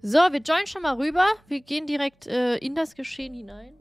So, wir joinen schon mal rüber. Wir gehen direkt äh, in das Geschehen hinein.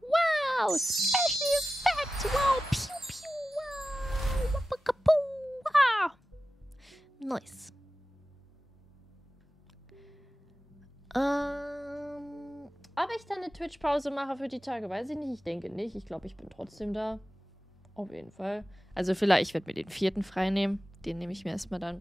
Wow, Special Effects. Wow, piu, piu, wow. Wow. Nice. Ähm, ob ich dann eine Twitch-Pause mache für die Tage, weiß ich nicht. Ich denke nicht. Ich glaube, ich bin trotzdem da. Auf jeden Fall. Also vielleicht, ich werde mir den vierten frei nehmen. Den nehme ich mir erstmal dann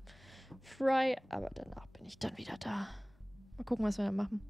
frei. Aber danach bin ich dann wieder da. Mal gucken, was wir da machen.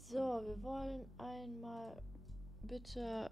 So, wir wollen einmal bitte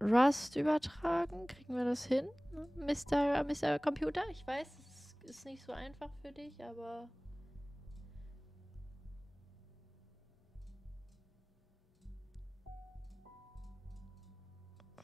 Rust übertragen. Kriegen wir das hin? Mr. Mr. Computer? Ich weiß, es ist nicht so einfach für dich, aber...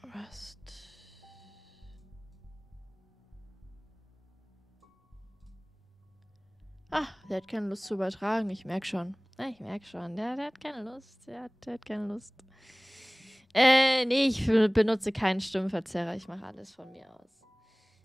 Rust. Ah, der hat keine Lust zu übertragen. Ich merke schon. Ich merke schon. Der, der, hat keine Lust. Der hat, der hat keine Lust. Äh, nee, ich benutze keinen Stimmverzerrer. Ich mache alles von mir aus.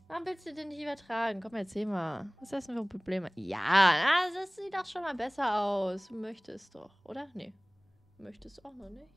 Warum willst du denn nicht übertragen? Komm, erzähl mal. Was ist das denn für Probleme? Ja, das sieht doch schon mal besser aus. Du möchtest doch, oder? Nee. Du möchtest auch noch nicht.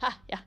Ha, ja.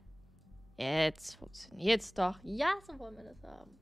Jetzt funktioniert's doch. Ja, so wollen wir das haben.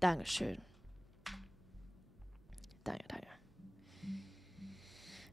Dankeschön. Danke, danke.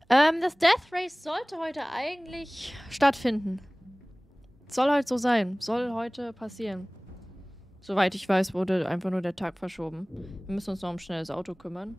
Ähm, das Death Race sollte heute eigentlich stattfinden. Soll heute so sein. Soll heute passieren. Soweit ich weiß, wurde einfach nur der Tag verschoben. Wir müssen uns noch um schnelles Auto kümmern.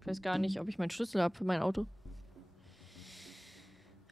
Ich weiß gar nicht, ob ich meinen Schlüssel habe für mein Auto.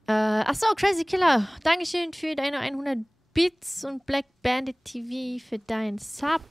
Äh, achso, Crazy Killer. Dankeschön für deine 100 Bits und Black Bandit TV für deinen Sub.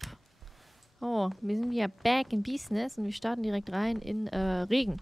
Oh, wir sind wieder back in Business und wir starten direkt rein in äh, Regen.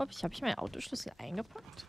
Habe ich meinen Autoschlüssel eingepackt?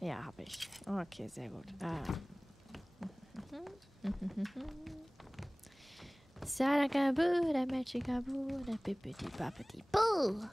Ja, habe ich. Okay, sehr gut. Ähm. Sadakabu, der Machikabu, der Bippidi Bappidi Boo.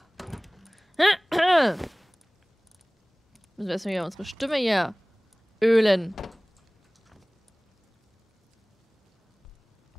Müssen wir erstmal wieder unsere Stimme hier ölen.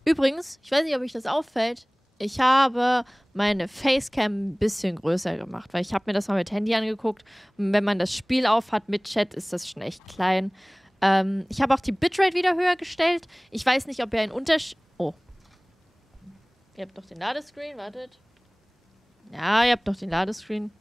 Übrigens, ich weiß nicht, ob euch das auffällt, ich habe meine Facecam ein bisschen größer gemacht, weil ich habe mir das mal mit Handy angeguckt. Und wenn man das Spiel auf hat mit Chat, ist das schon echt klein. Ähm, ich habe auch die Bitrate wieder höher gestellt. Ich weiß nicht, ob ihr einen Unterschied... Oh. Ihr habt doch den Ladescreen, wartet. Ja, ihr habt doch den Ladescreen.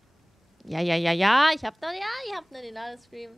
Ja, ja, ja, ja, ich hab noch, ja, ich hab noch den Ladescreen.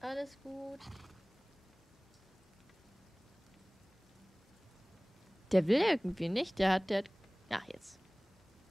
Alles gut. Der will irgendwie nicht. Der hat, der hat, ja, jetzt.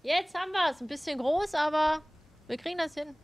Jetzt haben wir es. Ein bisschen groß, aber wir kriegen das hin.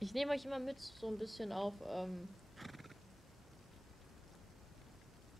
Ich nehme euch immer mit so ein bisschen auf, ähm,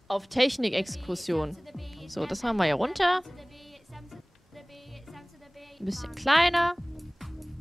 auf Technik-Exkursion. So, das haben wir hier runter. Ein bisschen kleiner.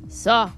So.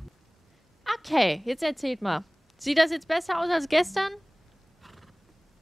Okay, jetzt erzählt mal. Sieht das jetzt besser aus als gestern?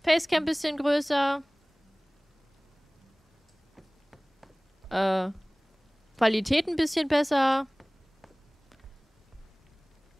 Facecam ein bisschen größer. Äh, Qualität ein bisschen besser.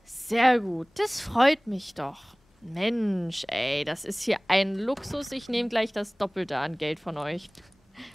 Sehr gut. Das freut mich doch. Mensch, ey, das ist hier ein Luxus. Ich nehme gleich das Doppelte an Geld von euch.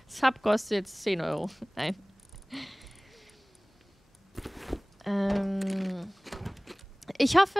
Sub kostet jetzt 10 Euro. Nein. Ähm, ich hoffe,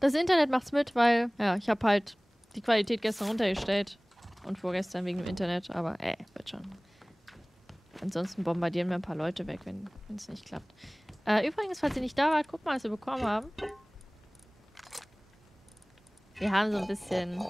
das Internet macht's mit, weil, ja, ich habe halt die Qualität gestern runtergestellt. Und vorgestern wegen dem Internet, aber ey, wird schon. Ansonsten bombardieren wir ein paar Leute weg, wenn es nicht klappt. Äh, übrigens, falls ihr nicht da wart, guck mal, was wir bekommen haben. Wir haben so ein bisschen...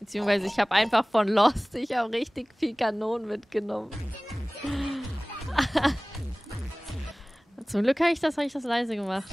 Beziehungsweise ich habe einfach von Lost, ich habe richtig viel Kanonen mitgenommen. Zum Glück habe ich das, habe ich das leise gemacht.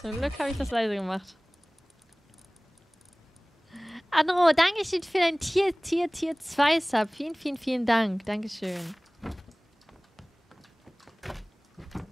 Zum Glück habe ich das leise gemacht. Andro, danke schön für dein Tier, Tier, Tier 2 Sub. Vielen, vielen, vielen Dank. Dankeschön.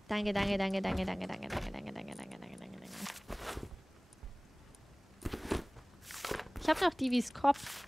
Danke, danke, danke, danke, danke, danke, danke, danke, danke, danke, danke, danke, danke. Ich habe noch Divis Kopf.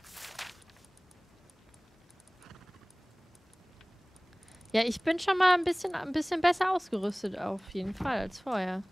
Ja, ich bin schon mal ein bisschen, ein bisschen besser ausgerüstet auf jeden Fall als vorher.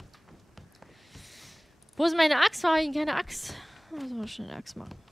Wo ist meine Axt? War ich keine Axt? Also mal schnell eine Axt machen.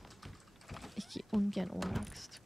Ich ungern ohne Axt.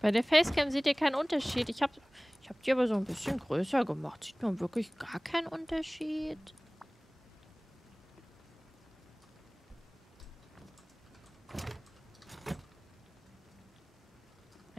Bei der Facecam seht ihr keinen Unterschied. Ich habe ich hab die aber so ein bisschen größer gemacht. Sieht man wirklich gar keinen Unterschied.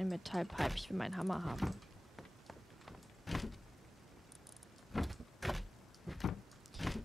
Ein Metallpipe. Ich will meinen Hammer haben.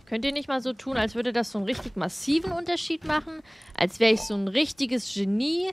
Könnt ihr nicht mal so tun, als würde das so einen richtig massiven Unterschied machen? Als wäre ich so ein richtiges Genie,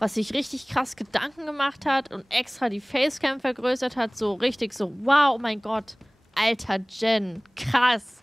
was sich richtig krass Gedanken gemacht hat und extra die Facecam vergrößert hat. So richtig so, wow, oh mein Gott. Alter Jen. Krass.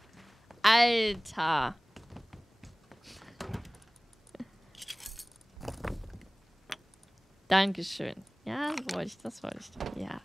Alter. Dankeschön. Ja, so wollte ich, das wollte ich. Ja.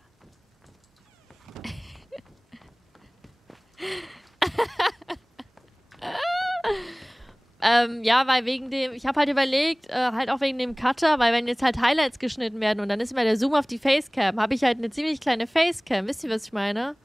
ähm, ja, weil wegen dem, ich habe halt überlegt, äh, halt auch wegen dem Cutter, weil wenn jetzt halt Highlights geschnitten werden und dann ist immer der Zoom auf die Facecam, habe ich halt eine ziemlich kleine Facecam. Wisst ihr, was ich meine?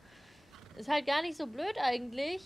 Ist halt gar nicht so blöd eigentlich.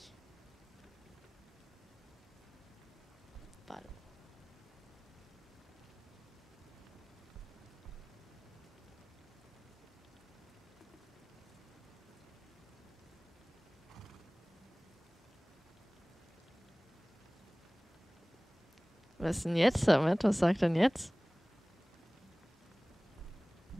Was ist denn jetzt damit? Was sagt denn jetzt?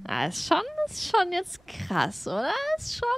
Ah, ist schon, ist schon jetzt krass, oder? Ist schon.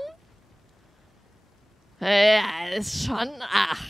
Ja, ist schon. Ach.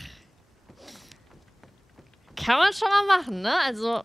Kann man schon mal machen, ne? Also,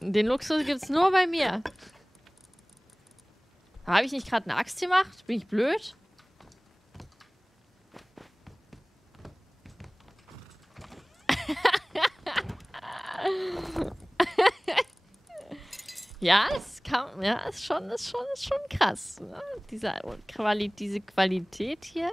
den Luxus gibt's nur bei mir. Habe ich nicht gerade eine Axt gemacht? Bin ich blöd? ja, es kann, ja, ist schon, ist schon, ist schon krass. Ne? Diese, Quali diese Qualität hier.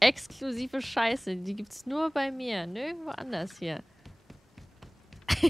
Exklusive Scheiße, die gibt's nur bei mir. Nirgendwo anders hier.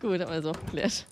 Gut, haben wir so geklärt.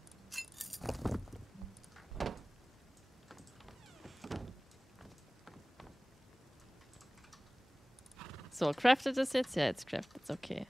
So, craftet es jetzt? Ja, jetzt craftet es, okay.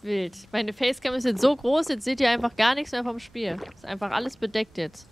Wild. Meine Facecam ist jetzt so groß, jetzt seht ihr einfach gar nichts mehr vom Spiel. Ist einfach alles bedeckt jetzt.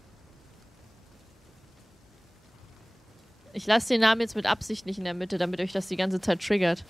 Ich lasse den Namen jetzt mit Absicht nicht in der Mitte, damit euch das die ganze Zeit triggert.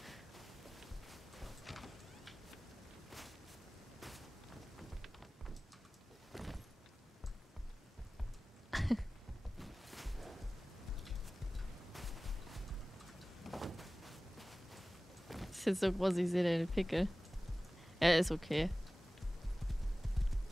Ist jetzt so groß, ich sehe den Pickel. Ja, ist okay.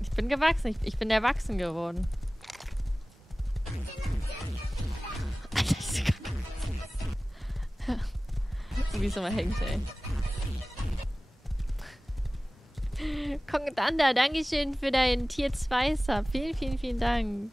Ich bin gewachsen. Ich, ich bin erwachsen geworden. Alter, diese Kacke. Wie es immer hängt, ey. Kongdanda, Dankeschön für deinen Tier 2 Sub. Vielen, vielen, vielen Dank.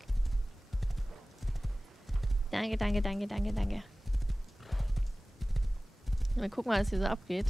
Danke, danke, danke, danke, danke. Mal gucken, was hier so abgeht.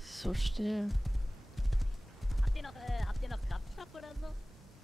So still. Habt ihr noch, äh, habt ihr noch Kraftstoff oder so?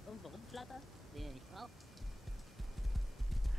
Irgendwo rumflattert? Den ihr nicht braucht?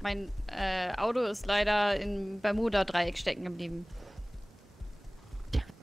Mein äh, Auto ist leider im Bermuda-Dreieck stecken geblieben.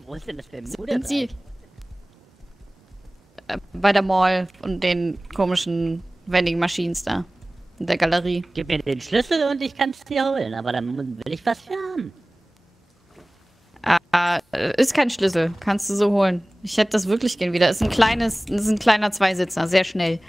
Wo ist denn das Bermuda? Sind Sie äh, bei der Mall und den komischen Vending Machines da in der Galerie? Gib mir den Schlüssel und ich kann es dir holen, aber dann will ich was für haben. Äh, ist kein Schlüssel, kannst du so holen. Ich hätte das wirklich gern wieder. Ist ein kleines, ist ein kleiner Zweisitzer, sehr schnell.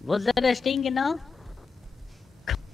Wo soll der stehen genau?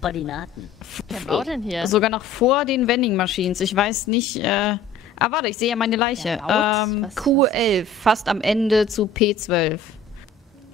Koordinaten. Wer baut denn hier? Sogar noch vor den Vending Machines. Ich weiß nicht. Äh... Ah, warte, ich sehe ja meine Leiche. Ähm, was- Q11, fast am Ende zu P12.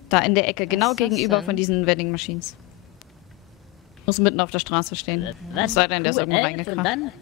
Da in der Ecke, genau ist das gegenüber von diesen Vending Machines. Muss mitten auf der Straße stehen. Äh, Es sei denn, der ist irgendwo Q11 reingekracht. Dann?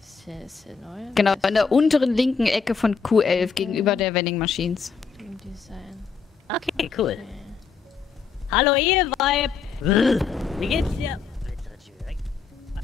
Ist hier, ist neu? Genau, in der unteren linken Ecke von Q11 gegenüber der Vending Machines. Design. Okay, cool. Hallo Eheweib! Wie geht's dir?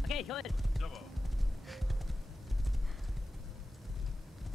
Okay, ich hol.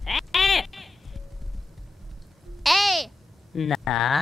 Hey! Na,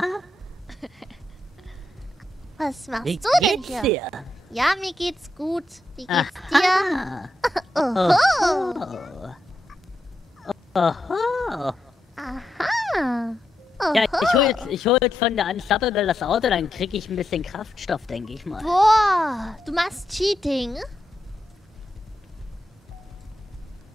was machst wie du denn hier? dir? Ja, mir geht's gut. Wie geht's dir? Ah, Oho. oho. Aha. Ja, ich hol, jetzt, ich hol jetzt von der Unstoppable das Auto, dann krieg ich ein bisschen Kraftstoff, denke ich mal. Boah, du machst Cheating?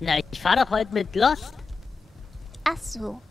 Na, ich fahr doch heute mit Lost. Ach so.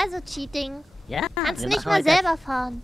Also Cheating. Ja, Kannst wir nicht mal selber fahren.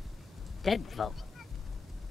Denn, warum?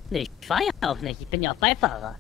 Ich fahr ja auch nicht, ich bin ja auch Beifahrer.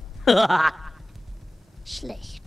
Schlecht.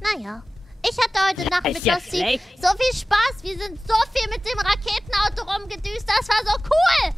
Naja. Ich hatte heute Ja, Nacht mit ja Lossi schlecht. so viel Spaß. Wir sind so viel mit dem Raketenauto rumgedüst. Das war so cool.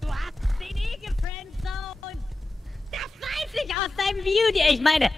Du hast den eh gefriendzoned. Das weiß ich aus deinem Video. Ich meine...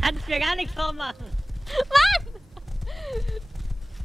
Kannst mir gar nichts vormachen.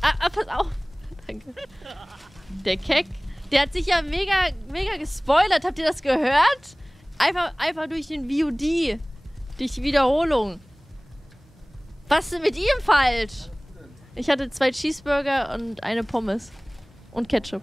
Ah, ah, pass auf. Danke. Der Keck, der hat sich ja mega, mega gespoilert. Habt ihr das gehört? Einfach, einfach durch den VOD. Durch die Wiederholung. Was ist denn mit ihm falsch? Ich hatte zwei Cheeseburger und eine Pommes. Und Ketchup.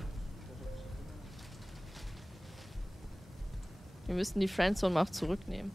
Wir müssen die Friendzone mal zurücknehmen.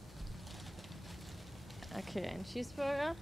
Okay, ein Cheeseburger.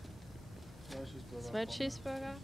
Zwei Cheeseburger.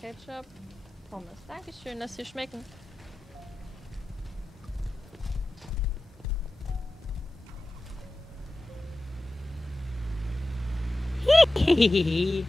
Ketchup, Pommes. Dankeschön, dass sie schmecken.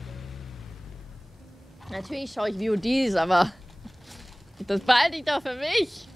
Natürlich schaue ich VODs, aber das behalte ich doch für mich.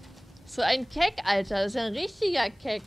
So ein Keck, Alter. Das ist ein richtiger Keck.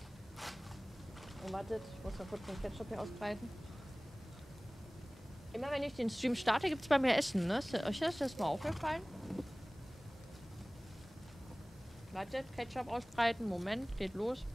Oh, wartet. Ich muss mal kurz den Ketchup hier ausbreiten. Immer wenn ich den Stream starte, gibt es bei mir Essen, ne? Ist euch das mal aufgefallen? Wartet, Ketchup ausbreiten. Moment, geht los.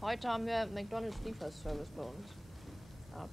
Heute haben wir McDonalds Lieferservice bei uns. Ab.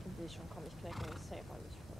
Ich sehe schon, komm, ich knacke mich safe alles voll.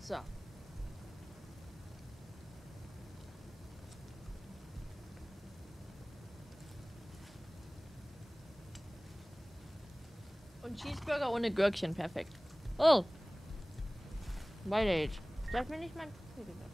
So. Und Cheeseburger ohne Gürkchen, perfekt. Oh. Weiter jetzt. Sag mir nicht mein Wie gesagt.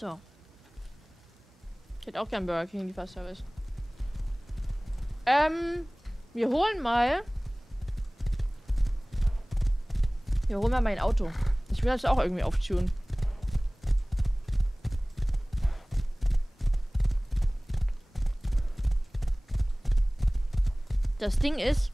So. Ich hätte auch gern Burger King Lieferservice. Ähm, wir holen mal. Wir holen mal mein Auto. Ich will das auch irgendwie auftunen. Das Ding ist,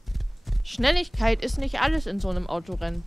Schnelligkeit ist nicht alles in so einem Autorennen.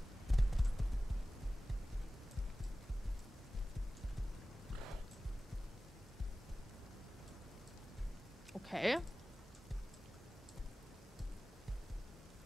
Okay.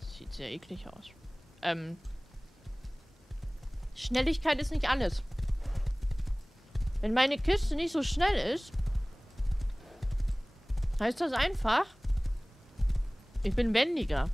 Das sieht sehr eklig aus. Ähm. Schnelligkeit ist nicht alles. Wenn meine Kiste nicht so schnell ist, heißt das einfach, ich bin wendiger.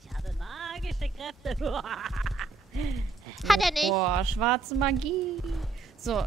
Ich habe magische Kräfte. Hat schwarze Magie. So.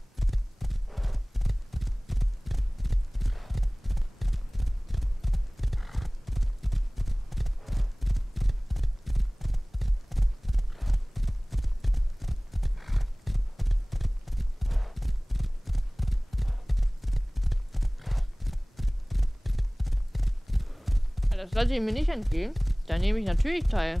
Lasse ich mir nicht entgehen. Da nehme ich natürlich teil.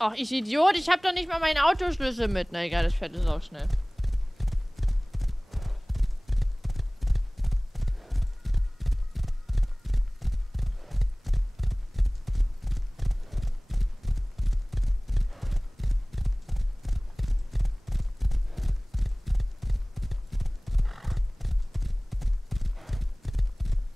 Ach, ich Idiot, ich habe doch nicht mal meinen Autoschlüssel mit. Na egal, das fährt es auch schnell.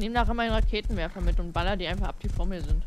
Nehme nachher meinen Raketenwerfer mit und baller die einfach ab, die vor mir sind.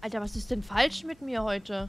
Alter, was ist denn falsch mit mir heute?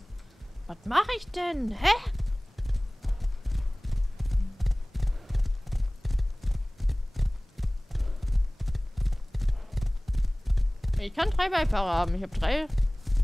Was mache ich denn? Hä? Ich kann drei Beifahrer haben. Ich habe drei,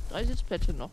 drei Sitzplätze noch.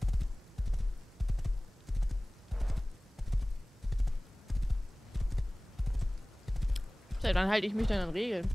Dann halte ich mich dann an Regeln.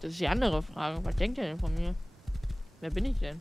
Das ist die andere Frage. Was denkt ihr denn von mir? Wer bin ich denn?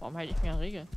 Warum halte ich mich an Regeln?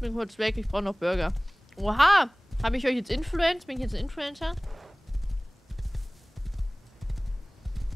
Bin kurz weg, ich brauche noch Burger. Oha! Habe ich euch jetzt Influence? Bin ich jetzt ein Influencer?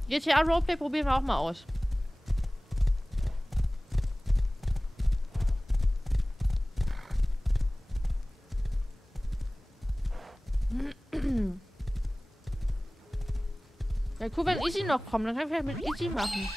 GTA Roleplay probieren wir auch mal aus. Ja, cool, wenn Easy noch kommt, dann kann ich vielleicht mit Easy machen.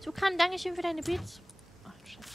Zukan, Dankeschön für deine Beats. Ach, Scheiße.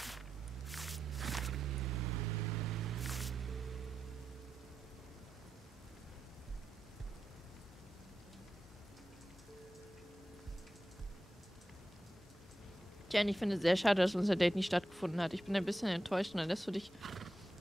Jan, ich finde es sehr schade, dass unser Date nicht stattgefunden hat. Ich bin ein bisschen enttäuscht und dann lässt du dich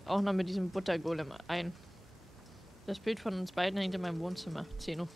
auch noch mit diesem Buttergolem ein. Das Bild von uns beiden hängt in meinem Wohnzimmer. Zeno.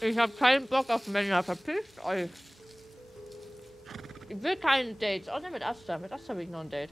Ich habe keinen Bock auf Männer. Verpisst euch. Ich will keine Dates. Außer mit Asta. Mit Asta will ich noch ein Date.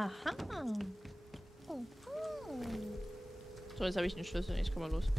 Aha. Oh. So, jetzt habe ich den Schlüssel. Jetzt komm mal los.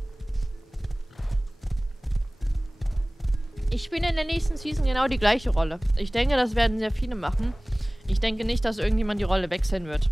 Ich spiele in der nächsten Season genau die gleiche Rolle. Ich denke, das werden sehr viele machen. Ich denke nicht, dass irgendjemand die Rolle wechseln wird.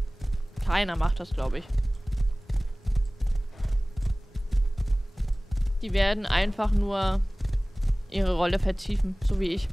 Keiner macht das, glaube ich. Die werden einfach nur ihre Rolle vertiefen, so wie ich.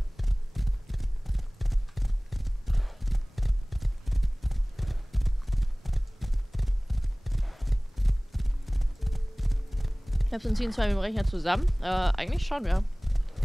Glaube, sind ziehen zwei mit dem Rechner zusammen. Äh, eigentlich schon, ja.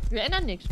Wir ändern nichts.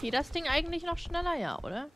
Geht das Ding eigentlich noch schneller, ja, oder?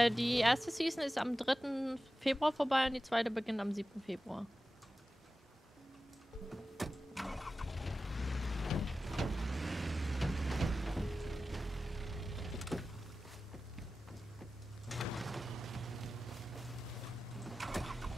Äh, die erste Season ist am 3. Februar vorbei und die zweite beginnt am 7. Februar.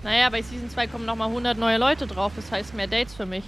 Naja, bei Season 2 kommen nochmal 100 neue Leute drauf. Das heißt mehr Dates für mich.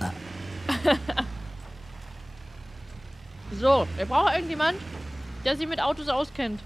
so, wir brauchen irgendjemand, der sich mit Autos auskennt.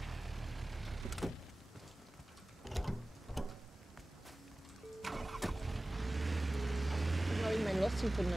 Ich glaube, ich meinen Lost finde.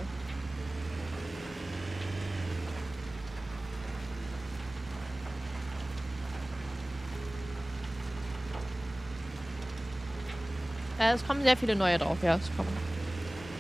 Ja, äh, es kommen sehr viele neue drauf, ja. Es kommen,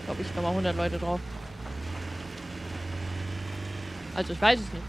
glaube ich, nochmal 100 Leute drauf. Also ich weiß es nicht,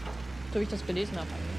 so wie ich das gelesen habe.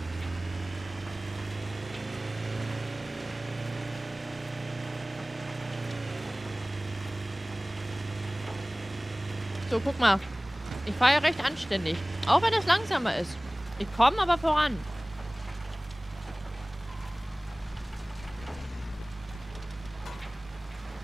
So, guck mal. Ich fahre ja recht anständig. Auch wenn es langsamer ist. Ich komme aber voran.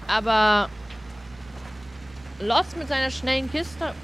Aber Lost mit seiner schnellen Kiste.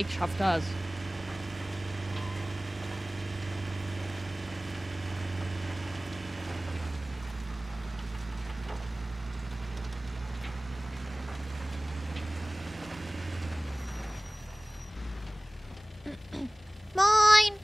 Ich schaff das. Moin.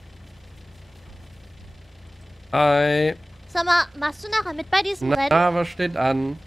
Hi. Sag mal, machst du nachher mit bei diesem Rennen? Na, was steht an?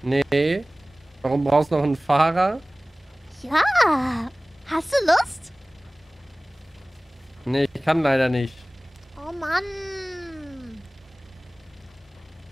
Nee. Warum brauchst du noch einen Fahrer? Ja. Hast du Lust? Nee, ich kann leider nicht. Oh Mann.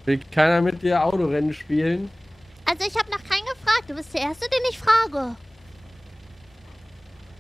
Will keiner mit dir Autorennen spielen? Also ich habe noch keinen gefragt. Du bist der Erste, den ich frage.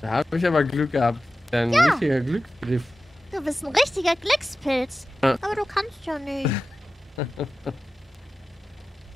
Da habe ich aber Glück gehabt. Ein Ja. richtiger Glücksgriff. Du bist ein richtiger Glückspilz. Ja. Aber du kannst ja nicht.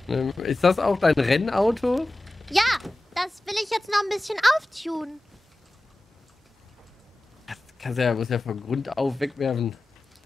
Ähm, Ist das auch dein Rennauto? Ja, das will ich jetzt noch ein bisschen auftunen. Kannst ja, muss ja von Grund auf wegwerfen.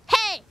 Hey,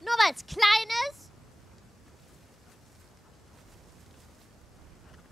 nur weil es klein ist?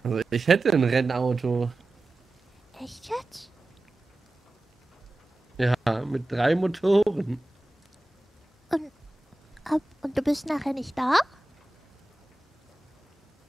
Also ich hätte ein Rennauto. Echt jetzt? Ja, mit drei Motoren. Und, ab, und du bist nachher nicht da?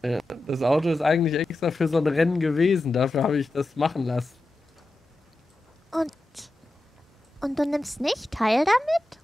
Ja, das Auto ist eigentlich extra für so ein Rennen gewesen. Dafür habe ich das machen lassen. Und, und du nimmst nicht teil damit?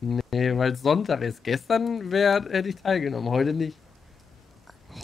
Nee, weil es Sonntag ist. Gestern wär, hätte ich teilgenommen, heute nicht.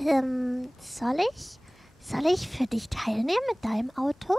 Ähm, soll ich? Soll ich für dich teilnehmen mit deinem Auto?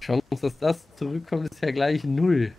Chance, dass das zurückkommt, ist ja gleich null.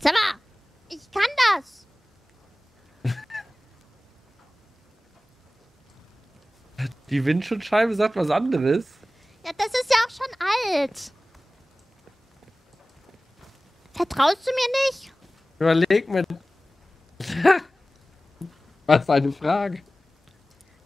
Sag mal, ich kann das. Die Windschutzscheibe sagt was anderes. Ja, das ist ja auch schon alt. Vertraust du mir nicht? Überleg mir. was eine Frage.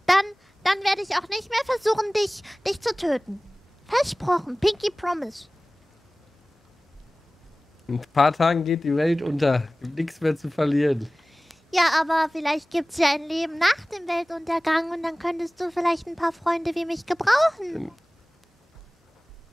Dann, dann werde ich auch nicht mehr versuchen, dich, dich zu töten. Versprochen. Pinky Promise. In ein paar Tagen geht die Welt unter. Gibt nichts mehr zu verlieren. Ja, aber vielleicht gibt's ja ein Leben nach dem Weltuntergang und dann könntest du vielleicht ein paar Freunde wie mich gebrauchen.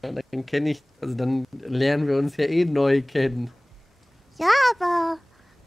Dann kenne ich, also dann lernen wir uns ja eh neu kennen. Ja, aber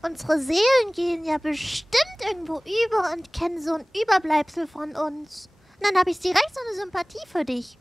unsere Seelen gehen ja bestimmt irgendwo über und kennen so ein Überbleibsel von uns. Und dann habe ich direkt so eine Sympathie für dich.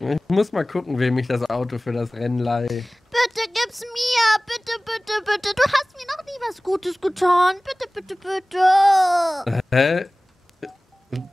Ich muss mal gucken, wem ich das Auto für das Rennen leihe. Bitte gib's mir. Bitte, bitte, bitte. Du hast mir noch nie was Gutes getan. Bitte, bitte, bitte. Hä?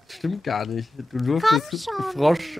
Stimmt gar nicht. Du durftest. Frosch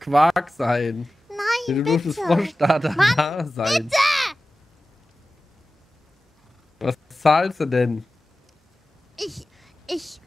Quark sein. Nein, Du durftest bitte. Froschstarter da sein. Was zahlst du denn? Ich, ich,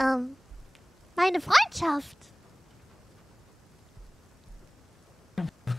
ähm, meine Freundschaft.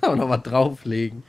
Aber noch was drauflegen.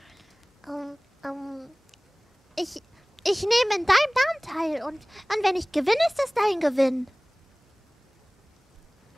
Ähm, ähm, ich, ich nehme in deinem Namen teil und, und wenn ich gewinne, ist das dein Gewinn.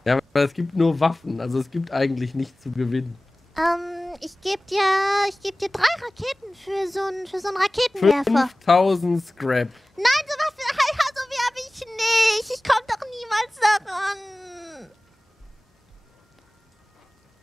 Ja, aber es gibt nur Waffen, also es gibt eigentlich nichts zu gewinnen. Ähm, ich gebe dir, ich gebe dir drei Raketen für so einen, für so einen Raketenwerfer. 5000 Scrap. Nein, sowas, ja, so viel habe ich nicht. Ich komme doch niemals daran.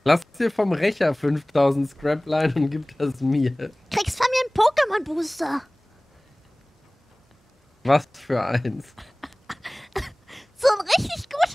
Lass dir vom Rächer 5000 Scrap leihen und gib das mir. Kriegst von mir einen Pokémon-Booster. Was für eins. so ein richtig gutes.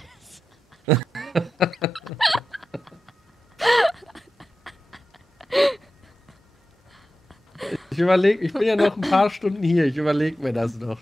Ich überlege, ich bin ja noch ein paar Stunden hier. Ich überlege mir das noch.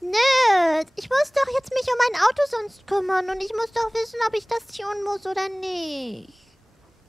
Nö, ich muss doch jetzt mich um mein Auto sonst kümmern und ich muss doch wissen, ob ich das tun muss oder nicht.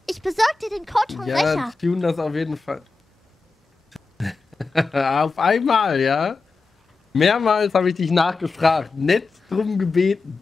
Ich besorg dir den Code vom Ja, Rächer. tun das auf jeden Fall. auf einmal, ja? Mehrmals habe ich dich nachgefragt. Nett drum gebeten.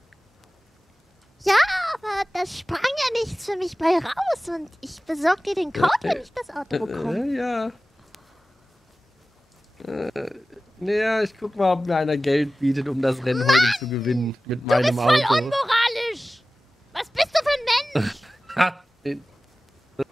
Ja, aber das sprang ja nichts für mich bei raus und ich besorg dir den Code, wenn ich das Auto bekomme. Äh, ja. Äh, naja, ich guck mal, ob mir einer Geld bietet, um das Rennen heute zu gewinnen mit Du bist meinem voll Auto. unmoralisch. Was bist du für ein Mensch?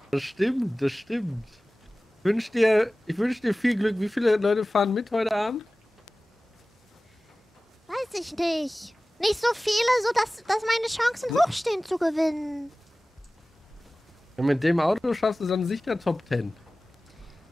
Das stimmt, das stimmt. Ich wünsche dir, ich wünsch dir viel Glück. Wie viele Leute fahren mit heute Abend? Weiß ich nicht. Nicht so viele, sodass dass meine Chancen hochstehen zu gewinnen. Ja, mit dem Auto schaffst du dann sicher Top 10.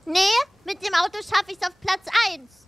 Nee, mit dem Auto schaffe ich es auf Platz 1.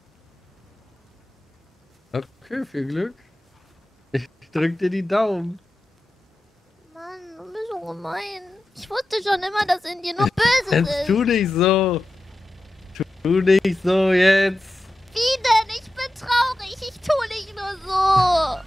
Okay, viel Glück. Ich drück dir die Daumen. Mann, du bist so gemein. Ich wusste schon immer, dass in dir nur Böses Jetzt ist. tu nicht so. Tu nicht so jetzt. Wie denn? Ich bin traurig. Ich tue nicht nur so.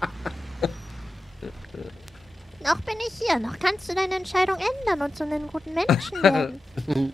noch bin ich hier. Noch kannst du deine Entscheidung ändern und zu einem guten Menschen werden.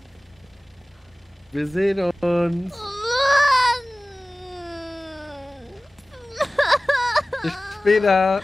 Wir sehen uns. Bis später.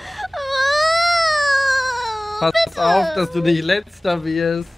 Pass auf, dass du nicht letzter wirst.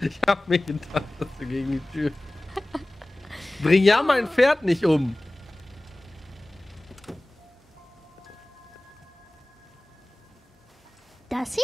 Ich hab dass du gegen die Tür. Bring ja mein Pferd nicht um. Das hier?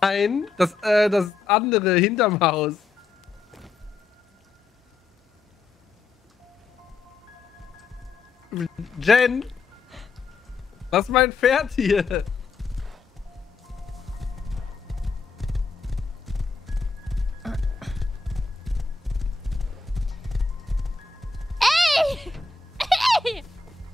Nein, das, äh, das andere hinterm Haus. Jen! Lass mein Pferd hier!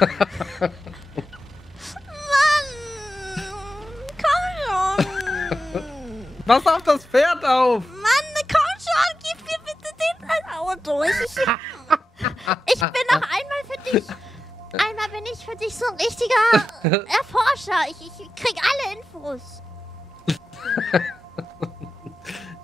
Mann! Komm schon! Pass auf das Pferd auf! Mann, komm schon! Gib mir bitte den Auto! Ich, ich, bin noch einmal für dich. Einmal bin ich für dich so ein richtiger Erforscher. Ich, ich krieg alle Infos.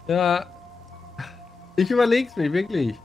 Ja. Ich überleg's mir, wirklich.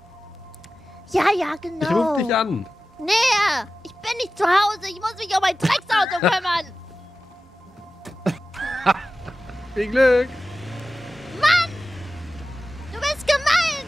Ja, ja, genau. Ich ruf dich an. Ich bin nicht zu Hause. Ich muss mich um mein Drecksauto kümmern. Viel Glück! Mann! Du bist gemein!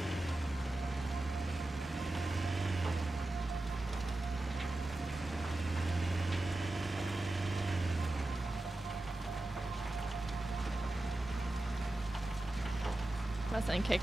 Was ein Keck.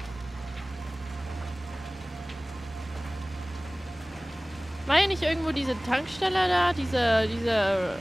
War ja nicht irgendwo diese Tankstelle da? Diese, diese,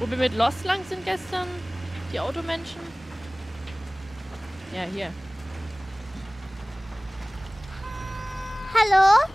wo wir mit Lost lang sind gestern? Die Automenschen? Ja, hier. Hallo?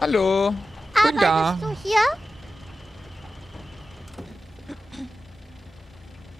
Hallo. Bin da. Arbeitest du hier?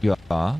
Ja.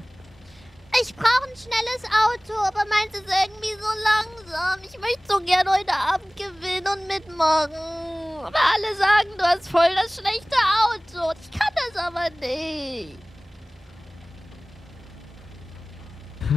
Ich brauche ein schnelles Auto, aber meins ist irgendwie so langsam. Ich möchte so gern heute Abend gewinnen und mitmachen. Aber alle sagen, du hast voll das schlechte Auto. Und ich kann das aber nicht.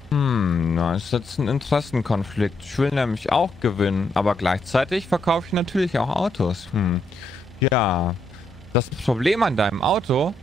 Hm, na, ist jetzt ein Interessenkonflikt. Ich will nämlich auch gewinnen, aber gleichzeitig verkaufe ich natürlich auch Autos. Hm. Ja. Das Problem an deinem Auto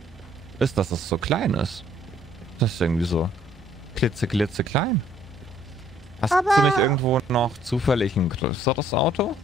ist, dass es so klein ist. Das ist irgendwie so klitze, klitze klein. Hast du Aber- nicht irgendwo noch zufällig ein größeres Auto?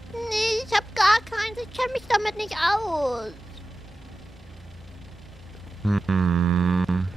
Gar keins. Ich kenne mich damit nicht aus. Hm.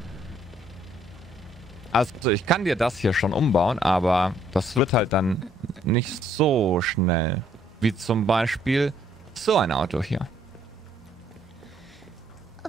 Also ich kann dir das hier schon umbauen, aber das wird halt dann nicht so schnell. Wie zum Beispiel so ein Auto hier.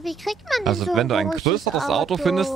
wie kriegt man denn Also, so wenn du ein größeres Auto findest-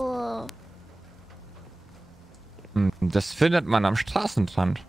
Hm, Das findet man am Straßenrand.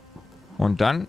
Und dann,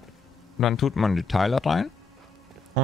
dann tut man die Teile rein.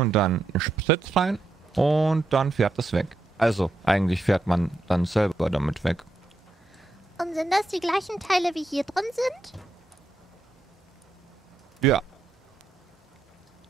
Und dann einen Sprit rein. Und dann fährt es weg. Also, eigentlich fährt man dann selber damit weg. Und sind das die gleichen Teile, wie hier drin sind? Ja,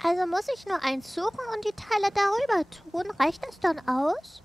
Also muss ich nur eins suchen und die Teile darüber tun? Reicht das dann aus?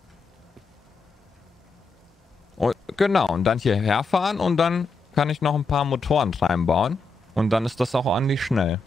und, genau. Und dann hierher fahren und dann kann ich noch ein paar Motoren reinbauen. Und dann ist das auch ordentlich schnell.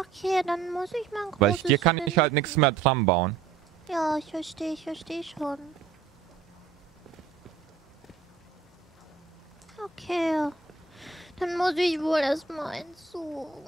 Okay, dann muss ich mal ein Weil hier kann ich finden. halt nichts mehr dran bauen. Ja, ich verstehe, ich verstehe schon. Okay. Dann muss ich wohl erstmal eins suchen.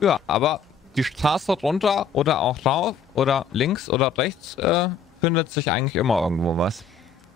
Ja, aber die Straße runter oder auch rauf oder links oder rechts äh, findet sich eigentlich immer irgendwo was.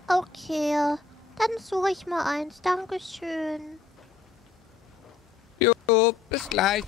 Okay, dann suche ich mal eins. Dankeschön. Jo, bis gleich.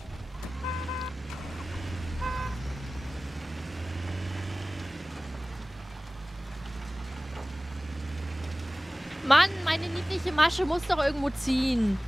Mann, meine niedliche Masche muss doch irgendwo ziehen.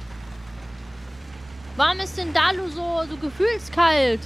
Warum ist denn Dalu so, so gefühlskalt?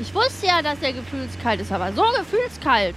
Ich wusste ja, dass er gefühlskalt ist, aber so gefühlskalt.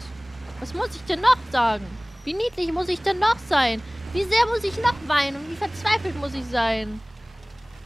Was muss ich denn noch sagen? Wie niedlich muss ich denn noch sein? Wie sehr muss ich noch weinen und wie verzweifelt muss ich sein?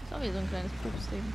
Ist auch wie so ein kleines Pupsding.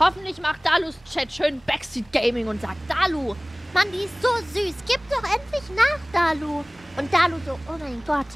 Hoffentlich macht Dalus Chat schön Backseat Gaming und sagt Dalu. Mann, die ist so süß. Gib doch endlich nach, Dalu. Und Dalu so, oh mein Gott.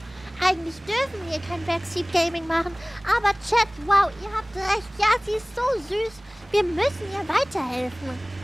Eigentlich dürfen wir kein Backseat Gaming machen. Aber Chat, wow, ihr habt recht. Ja, sie ist so süß. Wir müssen ihr weiterhelfen.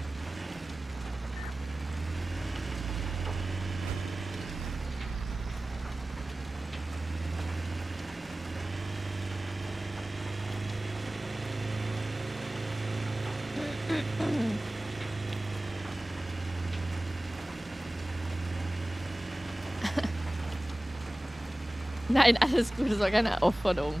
Nein, alles gut, das war keine Aufforderung.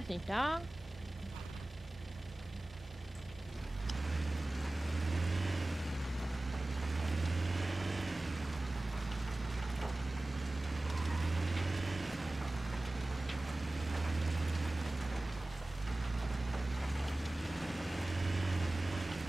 Chat nicht da.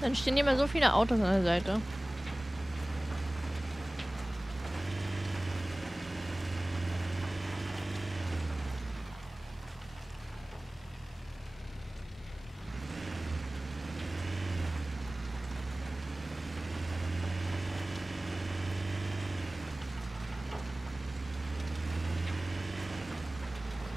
Dann stehen hier mal so viele Autos an der Seite.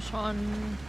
Schon.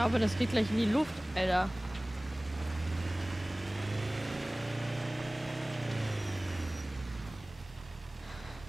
Ich glaube, das geht gleich in die Luft, Alter.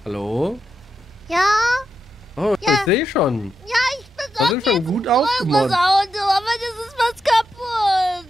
Hallo? Ja? Oh, Ja, sehe schon. Ja, ich Das besorge ist schon jetzt gut ausgemoddet. Auto, aber das ist was kaputt.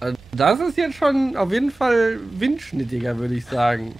Also Das ist jetzt schon auf jeden Fall windschnittiger, würde ich sagen.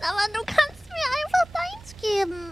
Aber du kannst mir einfach deins geben.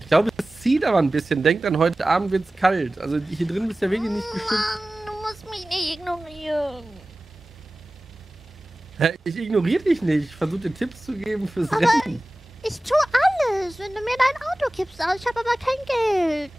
Ich glaube, zieht aber ein bisschen. Denkt an, heute Abend wird es kalt. Also hier drin bist du ja wirklich nicht geschützt. Mann, du musst mich nicht ignorieren. Ich ignoriere dich nicht. Ich versuche dir Tipps zu geben fürs Rennen. Ich tue alles, wenn du mir dein Auto gibst. Aber ich habe aber kein Geld.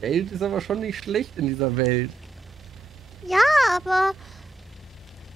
Geld ist aber schon nicht schlecht in dieser Welt. Ja, aber...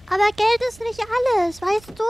Aber Geld ist nicht alles, weißt du?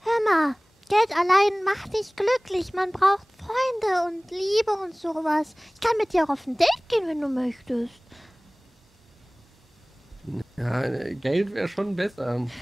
Hör mal, Geld allein macht nicht glücklich. Man braucht Freunde und Liebe und sowas. Ich kann mit dir auch auf ein Date gehen, wenn du möchtest. Ja, Geld wäre schon besser.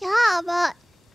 Ja, aber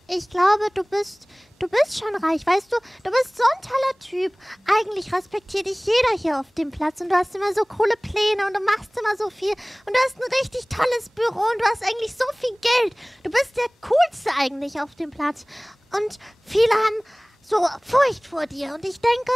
ich glaube, du bist, du bist schon reich, weißt du? Du bist so ein toller Typ. Eigentlich respektiert dich jeder hier auf dem Platz und du hast immer so coole Pläne und du machst immer so viel und du hast ein richtig tolles Büro und du hast eigentlich so viel Geld. Du bist der coolste eigentlich auf dem Platz und viele haben so Furcht vor dir und ich denke,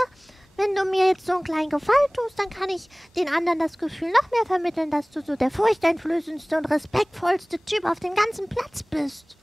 wenn du mir jetzt so einen kleinen Gefallen tust, dann kann ich den anderen das Gefühl noch mehr vermitteln, dass du so der furchteinflößendste und respektvollste Typ auf dem ganzen Platz bist.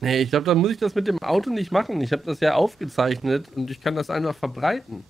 Nee, ich glaube, dann muss ich das mit dem Auto nicht machen. Ich habe das ja aufgezeichnet und ich kann das einfach verbreiten.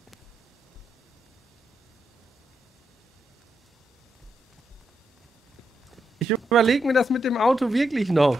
Ich überlege mir das mit dem Auto wirklich noch.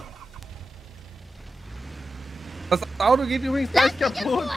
Das Auto geht übrigens gleich kaputt.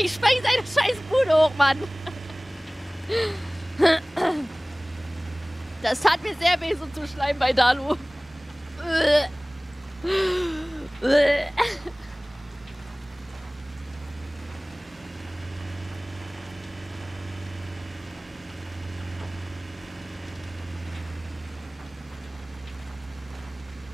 Ich spreng seine scheiß Bude hoch, Mann. Das tat mir sehr weh, so zu schleimen bei Dalu.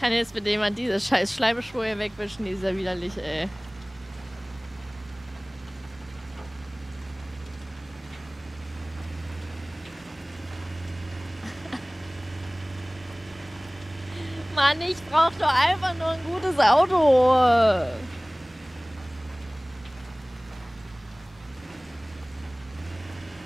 Kann jetzt mit jemand diese scheiß Schleimschuhe hier wegwischen, die ist ja widerlich, ey. Mann, ich brauch doch einfach nur ein gutes Auto.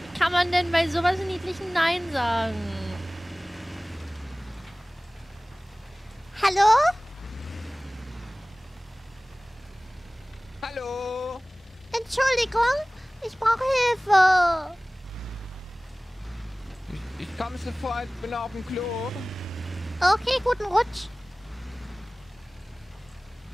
Wie kann man denn bei sowas niedlichen Nein sagen? Hallo? Hallo? Entschuldigung, ich brauche Hilfe. Ich, ich komme sofort, bin auf dem Klo. Okay, guten Rutsch.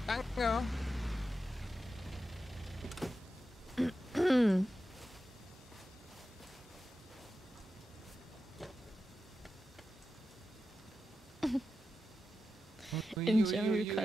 Danke. In Jerry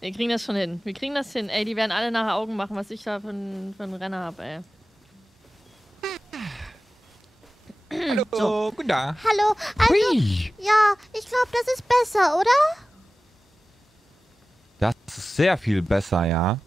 Wir kriegen das schon hin. Wir kriegen das hin. Ey, die werden alle nachher Augen machen, was ich da für einen, für einen Renner habe, ey. Hallo, guten Tag. Hallo, also, Hui. ja, ich glaube, das ist besser, oder? Das ist sehr viel besser, ja.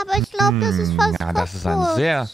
Aber ich glaube, das ist Hm, fast ja, das ist ein sehr-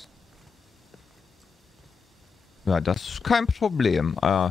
Ja, das ist kein Problem. Äh,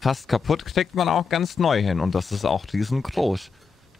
fast kaputt kriegt man auch ganz neu hin und das ist auch riesengroß.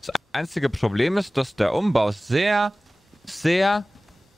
Das einzige Problem ist, dass der Umbau sehr, sehr,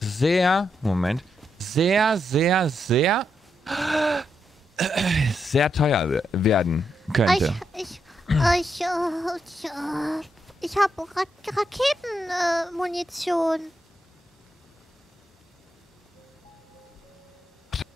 sehr, Moment, sehr, sehr, sehr, sehr teuer we- werden könnte. Ich, ich, ich, äh, ich, äh, ich habe Ra Raketenmunition. Munition.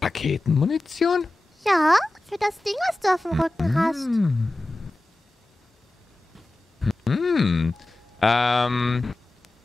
Raketenmunition? Ja, für das Ding, was du auf dem Rücken hast. Hm. Ähm,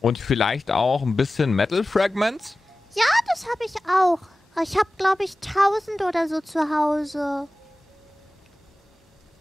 und vielleicht auch ein bisschen Metal Fragments? Ja, das habe ich auch. Ich habe, glaube ich, 1000 oder so zu Hause.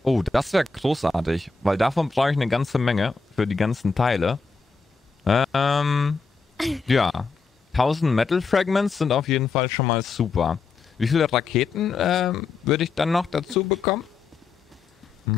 Oh, das wäre großartig, weil davon brauche ich eine ganze Menge für die ganzen Teile. Ähm, ja, 1000 Metal Fragments sind auf jeden Fall schon mal super. Wie viele Raketen ähm, würde ich dann noch dazu bekommen?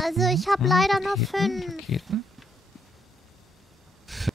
Also ich habe leider nur Raketen, fünf. Raketen?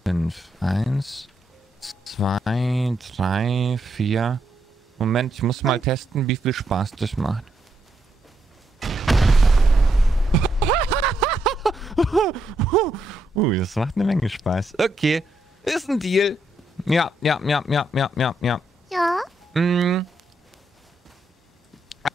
Fünf. Eins, zwei, drei, vier. Moment, ich muss mal testen, wie viel Spaß das macht. uh, das macht eine Menge Spaß. Okay, ist ein Deal. Ja, ja, ja, ja, ja, ja, ja. Ja? Mm.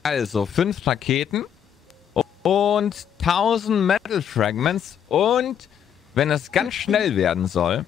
Also, fünf Raketen und 1000 Metal Fragments. Und wenn es ganz schnell werden soll,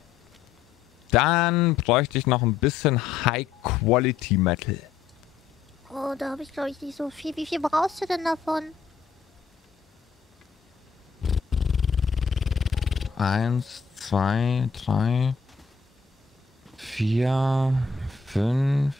dann bräuchte ich noch ein bisschen High Quality Metal. Oh, da habe ich glaube ich nicht so viel. Wie viel brauchst du denn davon? Eins, zwei, drei, vier, fünf,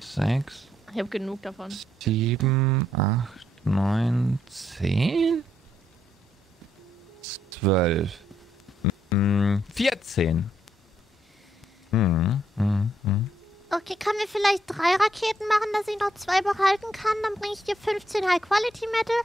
sechs, Ich habe genug davon. sieben, acht, neun, zehn, zwölf, mm, vierzehn. Hm, hm, hm. Okay, können wir vielleicht drei Raketen machen, dass ich noch zwei behalten kann? Dann bringe ich dir 15 High Quality Metal,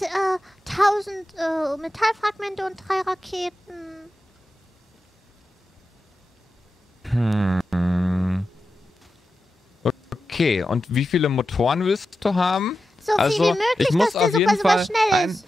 äh, 1000 äh, Metallfragmente und drei Raketen. Hm. Okay, und wie viele Motoren willst du haben? So Also, viel wie möglich, ich muss dass der auf super, jeden super Fall schnell ein- ist.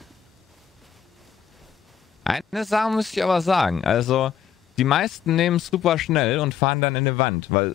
Eine Sache muss ich aber sagen. Also, die meisten nehmen super schnell und fahren dann in eine Wand, weil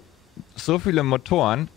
so viele Motoren,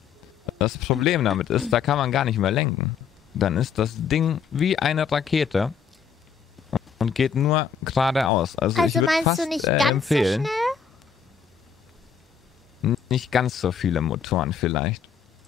das Problem damit ist, da kann man gar nicht mehr lenken. Dann ist das Ding wie eine Rakete und geht nur geradeaus. Also, ich Also würde meinst fast du nicht äh, ganz empfehlen, so schnell? nicht ganz so viele Motoren vielleicht.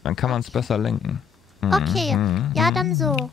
Dann kann man es besser lenken. Mhm, Okay, mhm, ja, mhm. dann so.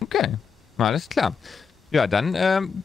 Okay, alles klar. Ja, dann ähm,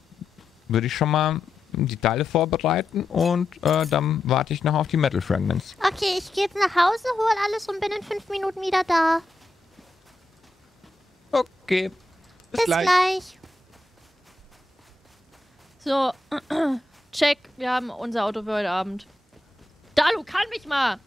würde ich schon mal die Teile vorbereiten und äh, dann warte ich noch auf die Metal Fragments. Okay, ich gehe jetzt nach Hause, hol alles und bin in fünf Minuten wieder da. Okay, bis, Bis gleich. gleich. So, check. Wir haben unser Auto für heute Abend. Dalu, kann mich mal!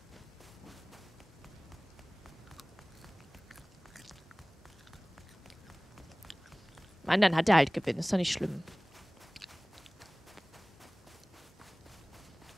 Mann, dann hat er halt Gewinn. Ist doch nicht schlimm.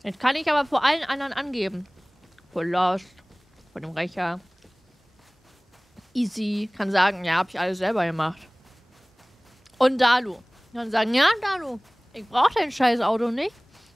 Jetzt kann ich aber vor allen anderen angeben. Vor Lost, vor dem Rächer. Easy. Kann sagen, ja, hab ich alles selber gemacht. Und Dalu. Dann sagen, ja, Dalu, ich brauch dein scheiß Auto nicht.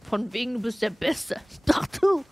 Von wegen, du bist der Beste. Doch du.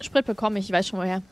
Sprit bekomme ich, ich weiß schon woher.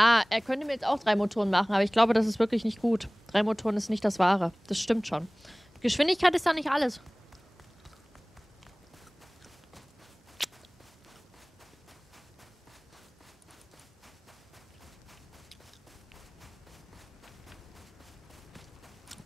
Ja, er könnte mir jetzt auch drei Motoren machen, aber ich glaube, das ist wirklich nicht gut. Drei Motoren ist nicht das Wahre. Das stimmt schon. Geschwindigkeit ist da nicht alles.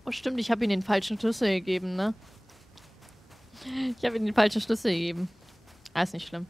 Oh, stimmt, ich habe ihm den falschen Schlüssel gegeben, ne? Ich habe ihm den falschen Schlüssel gegeben. Ah, ist nicht schlimm.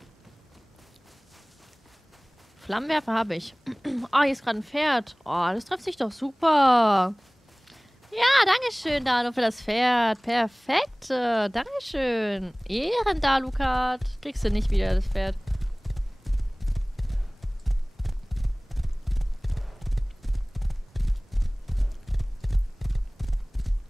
Flammenwerfer habe ich. Ah, hier ist gerade ein Pferd. Oh, das trifft sich doch super. Ja, danke schön, Dalu, für das Pferd. Perfekt. äh, Dankeschön. Ehren, Dalukat. Kriegst du nicht wieder, das Pferd.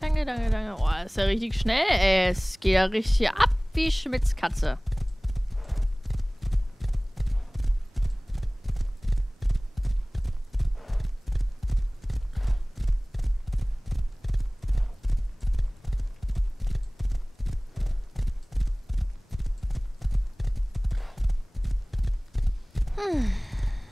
Danke, danke, danke. Oh, ist ja richtig schnell, ey. Es geht ja richtig ab wie Schmitz Katze.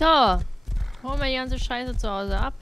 So. Holen wir die ganze Scheiße zu Hause ab.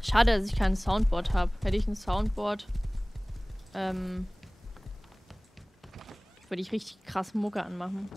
Schade, dass ich kein Soundboard habe. Hätte ich ein Soundboard, ähm, würde ich richtig krass Mucke anmachen.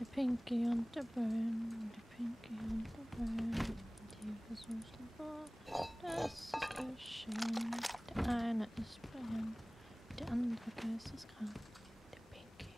Der Pinky und der Brain, der Pinky und der Brain, die versuchen oh, das ist geschehen. Der eine ist Brian, der andere geisteskrank. Der Pinky,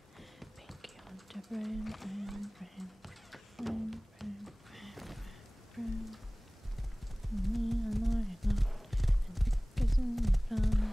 Pinky und der Brain, Brain, Brain, Brain, Brain, Brain, Brain. Nie eine neue Nacht, entwickeln den Plan.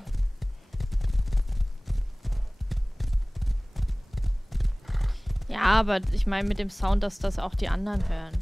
Ja, aber ich meine mit dem Sound, dass das auch die anderen hören.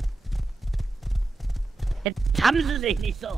Jetzt haben sie sich nicht so.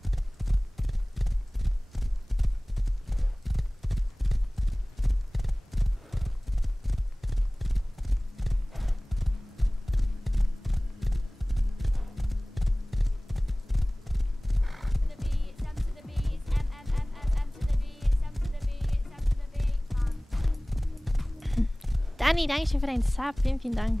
Dani, danke schön für deinen Sub. Vielen, vielen Dank.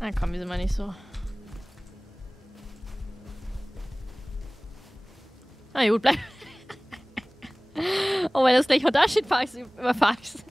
Na komm, wir sind mal nicht so. Na gut, bleib. oh, wenn das gleich noch da steht, fahr ich's, überfahr ich's.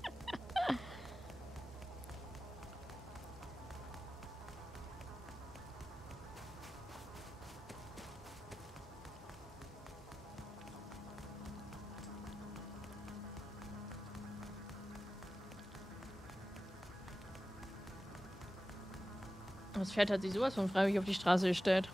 Das Pferd hat sich sowas von freiwillig auf die Straße gestellt.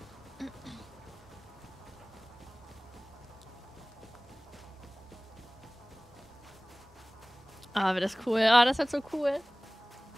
Ah, wird das cool. Ah, das wird so cool.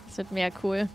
Das wird mehr cool.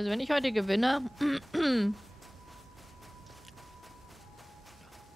Also wenn ich heute gewinne,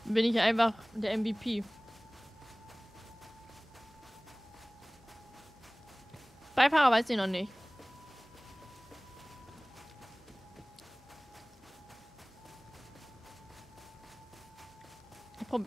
bin ich einfach der MVP. Beifahrer weiß ich noch nicht.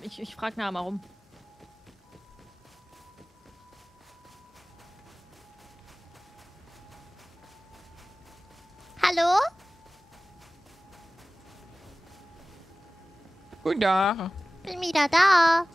Ich, ich frage nachher mal rum. Hallo? Guten Tag. Bin wieder da.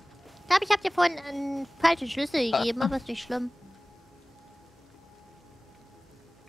Ich glaube, ich habe dir vorhin einen falschen Schlüssel gegeben, aber ist nicht schlimm.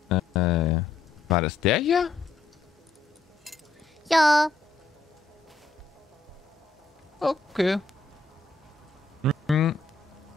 Äh, war das der hier? Ja. Okay. Mhm.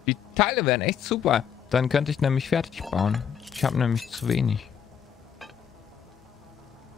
Die Teile wären echt super. Dann könnte ich nämlich fertig bauen. Ich habe nämlich zu wenig.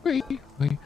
Hui, hui.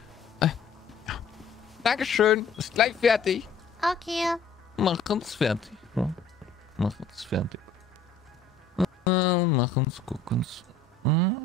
Dankeschön. Ist gleich fertig. Okay. Machen's fertig. Ja. Machen's fertig. Äh, machen's, gucken's. Mm.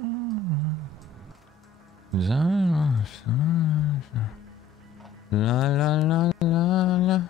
La la la la la.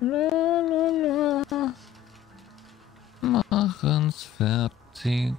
La la la. Machen's fertig. fertig.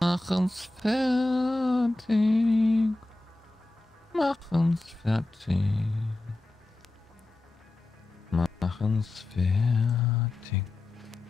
Machen's fertig. Machen's fertig. Machen's fertig.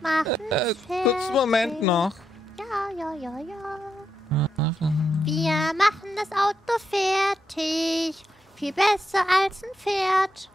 Machen's Äh, kurzen Moment fertig. noch. Ja, ja, ja, ja. Machen. Wir machen das Auto fertig. Viel besser als ein Pferd.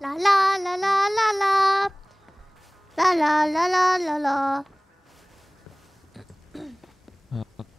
La la la la la la. La la la la la la.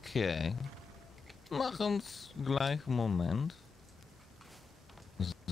Okay. Machen's gleich einen Moment.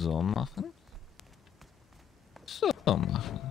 So machen. So machen.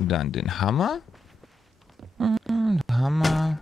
Dann den Hammer. Und Hammer.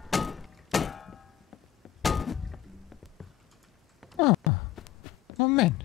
Ah, Moment.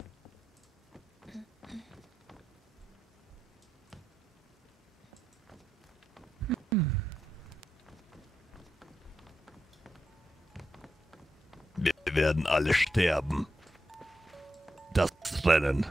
Wir werden alle sterben. Das Rennen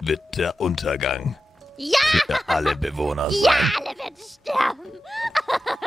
wird der Untergang Ja, für alle Bewohner ja, sein. alle werden sterben.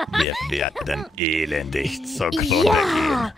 Wir werden elendig zugrunde Ja, gehen.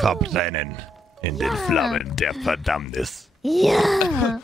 Verbrennen in den Flammen der Verdammnis. ja.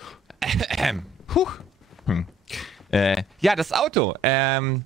Ähm, huch. Hm. Äh, ja, das Auto. Ähm,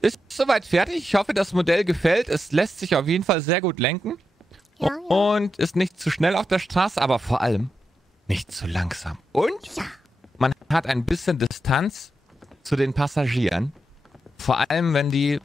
ist soweit fertig. Ich hoffe, das Modell gefällt. Es lässt sich auf jeden Fall sehr gut lenken. Ja, ja. Und ist nicht zu schnell auf der Straße, aber vor allem nicht zu langsam. Und man hat ein bisschen Distanz zu den Passagieren. Vor allem, wenn die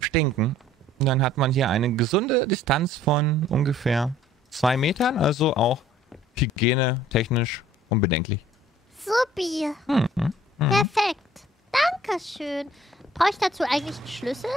stinken. Und dann hat man hier eine gesunde Distanz von ungefähr zwei Metern. Also auch hygienetechnisch unbedenklich. Supi. Perfekt. Dankeschön. Brauche ich dazu eigentlich einen Schlüssel?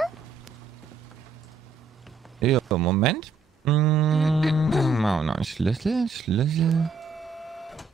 Ja, Moment. Mm, oh, no, Schlüssel, Schlüssel.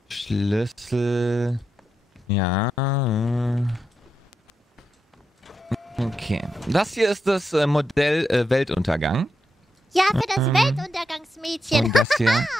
Schlüssel. Ja. Okay. Das hier ist das äh, Modell äh, Weltuntergang. Ja, für das Weltuntergangsmädchen. Und das hier.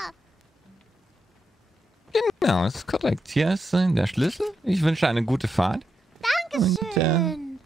Genau, ist korrekt. Hier ist äh, der Schlüssel. Ich wünsche eine gute Fahrt. Und äh, Dankeschön.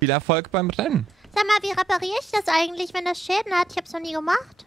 viel Erfolg beim Rennen. Sag mal, wie repariere ich das eigentlich, wenn das Schäden hat? Ich hab's noch nie gemacht.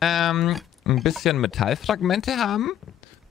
Ähm, ein bisschen Metallfragmente haben.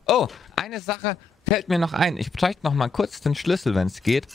Oh, eine Sache fällt mir noch ein. Ich bräuchte noch mal kurz den Schlüssel, wenn es geht.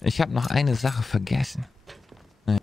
Ich habe noch eine Sache vergessen.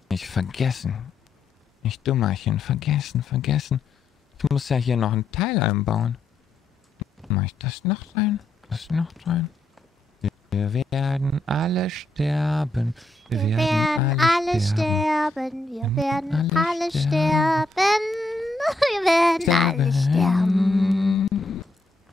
Ich vergessen. Nicht Dummerchen. Vergessen, vergessen. Ich muss ja hier noch ein Teil einbauen. Mach ich das noch rein? Das noch rein? Wir werden alle sterben. Wir, Wir werden alle sterben. Wir werden alle sterben. Wir werden alle sterben.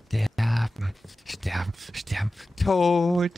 Sterben. Sterben. Sterben. Tod.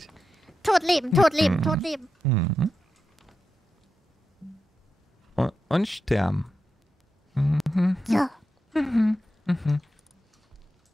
Tot leben, tot leben, tot leben. Mhm. Und, und sterben. Ja.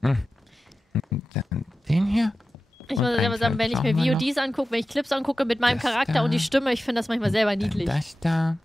Dann den hier. Ich muss selber sagen, wenn ich mir VODs angucke, wenn ich Clips angucke mit meinem Charakter da. und die Stimme, ich finde das manchmal selber niedlich. das da.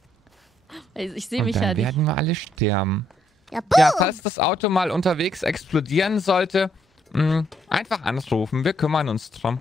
Also ich sehe Und mich dann ja nicht. werden wir alle sterben. Ja, Ja, falls das Auto mal unterwegs explodieren sollte, mh, einfach anrufen. Wir kümmern uns drum.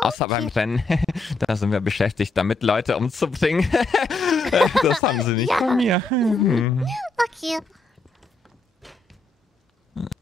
Außer beim Rennen. da sind wir beschäftigt, damit Leute umzubringen. das haben sie nicht von mir. Okay.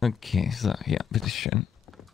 Okay, so, hier, bitteschön.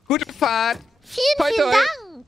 Gute Fahrt! Vielen, Toi, vielen toi. Dank.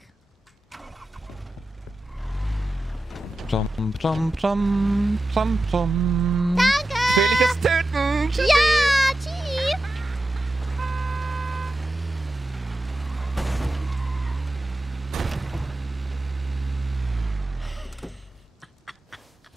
Trom, trom, trom, trom, trom. Danke. Gefährliches Töten! Tschüss. Ja, tschüss.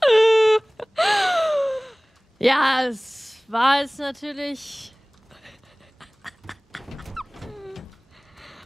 Ja, es war es natürlich.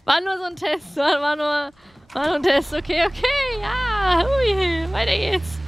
War nur so ein Test, war, war nur, war nur ein Test. Okay, okay, ja, hui, weiter geht's.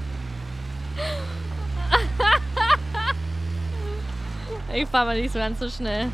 Ich fahr mal nicht so ganz so schnell.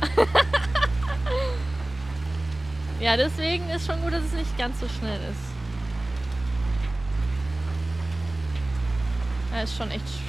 ja, deswegen ist schon gut, dass es nicht ganz so schnell ist. Ja, ist schon echt sch-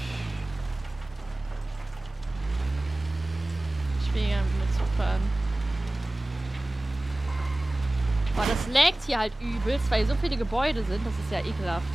schwieriger mitzufahren. Boah, das laggt hier halt übelst, weil hier so viele Gebäude sind. Das ist ja ekelhaft.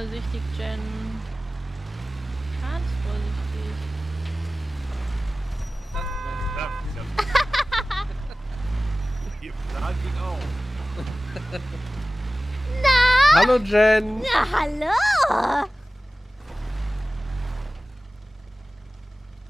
Vorsichtig, Jen. Ganz vorsichtig. Ihr Plan geht auf. Hallo Jen. Na, hallo.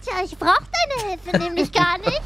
Tja, ich brauch deine Hilfe nämlich gar nicht.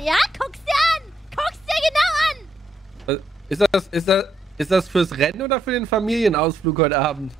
Ja, guck's dir an. Guck's dir genau an. Ist das, ist das, ist das fürs Rennen oder für den Familienausflug heute Abend?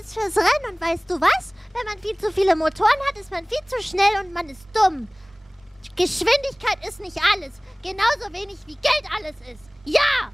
Ist fürs Rennen und weißt du was? Wenn man viel zu viele Motoren hat, ist man viel zu schnell und man ist dumm. Geschwindigkeit ist nicht alles. Genauso wenig wie Geld alles ist. Ja!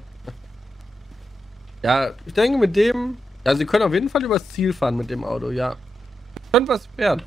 Ja, ich denke mit dem. Ja, sie können auf jeden Fall übers Ziel fahren mit dem Auto, ja. Könnte was werden.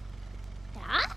Ja?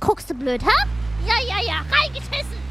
Guckst du blöd, ha? Ja, ja, ja, reingeschissen.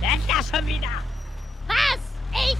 Wer ist da schon wieder? Was? Ich?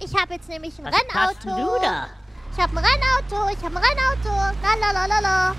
Ich habe jetzt nämlich ein Was Rennauto. du da? Ich habe ein Rennauto. Ich habe ein Rennauto. La la la la la.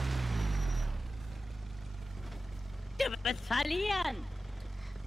Du wirst verlieren.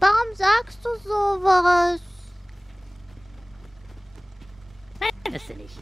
Warum sagst du sowas? Nein, wirst du nicht.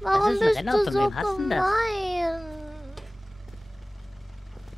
Warum bist du so gemein?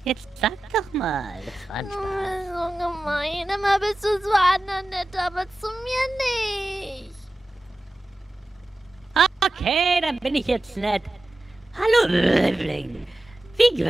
Jetzt sag doch mal. Das war ein Spaß. Oh, so gemein. Immer bist du zu anderen nett, aber zu mir nicht. Okay, dann bin ich jetzt nett. Hallo, Liebling. Wie,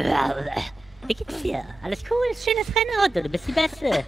wie geht's dir? Alles cool? Schönes Rennauto, du bist die Beste.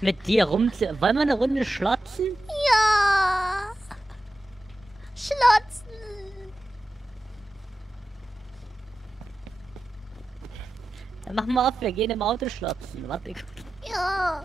Mit dir rum... Wollen wir eine Runde schlotzen? Ja. Schlotzen. Dann machen wir auf, wir gehen im Auto schlotzen. Warte kurz. Ja.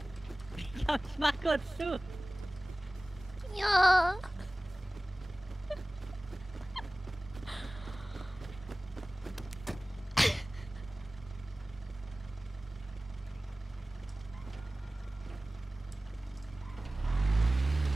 Ja, ich mach kurz zu. Ja.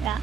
Ja.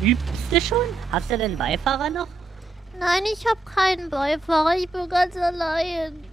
Übst du schon? Hast du den Beifahrer noch? Nein, ich habe keinen Beifahrer. Ich bin ganz allein.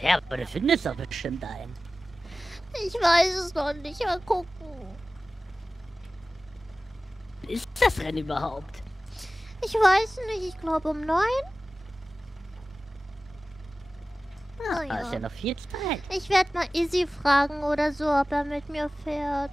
Ja, aber du findest doch bestimmt einen. Ich weiß es noch nicht. Mal gucken. Ist das Rennen überhaupt? Ich weiß nicht. Ich glaube um neun. Ah, ja. ist ja noch viel Zeit. Ich werde mal Izzy fragen oder so, ob er mit mir fährt.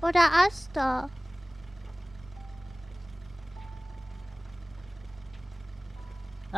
Oder Asta.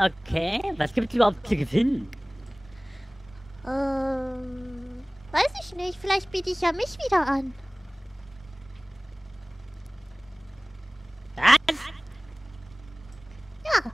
Okay, was gibt's überhaupt zu gewinnen? Ähm, weiß ich nicht. Vielleicht biete ich ja mich wieder an. Was? Ja.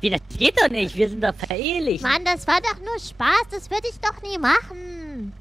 Wie, das geht doch nicht. Wir sind doch verehelicht. Mann, das war doch nur Spaß. Das würde ich doch nie machen.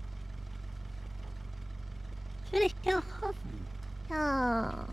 Das will ich auch hoffen. Ja.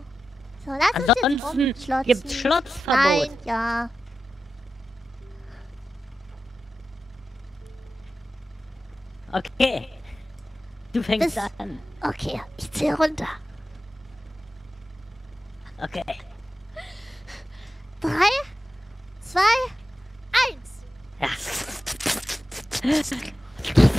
So, lass Ansonsten gibt's Schlotzverbot. Nein, ja. Okay. Du fängst Das- an. Okay, ich zähle runter. Okay. Drei, zwei, eins. Ja.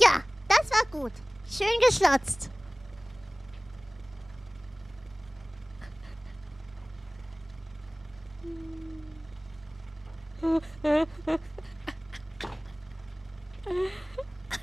Ja, das war gut. Schön geschlotzt.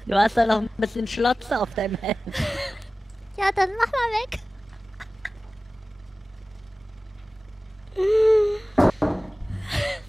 Du hast da noch ein bisschen Schlotze auf deinem Helm. Ja, dann mach mal weg.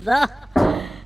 So.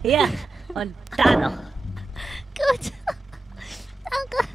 Hier. Und da noch. Gut. Danke.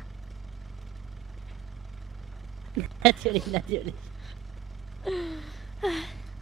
Natürlich, natürlich.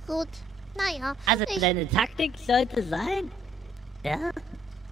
Gut. Naja. Also deine Taktik sollte sein. Ja.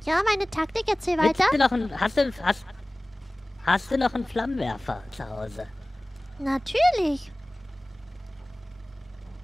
ja, meine Taktik, erzähl Willst weiter. du noch ein, hast du hast, hast du noch einen Flammenwerfer zu Hause? Natürlich.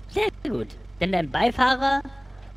Sehr gut. Denn dein Beifahrer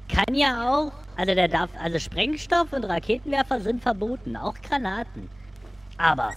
kann ja auch, also der darf, also Sprengstoff und Raketenwerfer sind verboten, auch Granaten. Aber.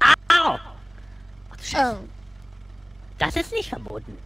Au! Ach Oh. das ist nicht verboten.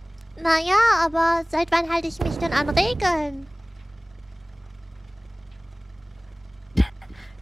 Naja, aber seit wann halte ich mich denn an Regeln?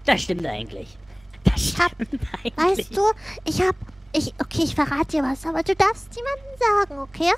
Das stimmt eigentlich. Das hab- stimmt eigentlich. Weißt du, ich hab. Ich. Okay, ich verrate dir was, aber du darfst niemandem sagen, okay?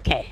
Okay.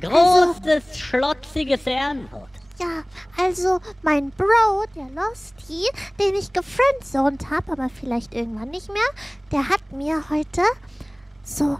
Großes, schlotziges Ehrenwort. Ja, also mein Bro, der Losty, den ich gefriendzoned habe, aber vielleicht irgendwann nicht mehr, der hat mir heute so.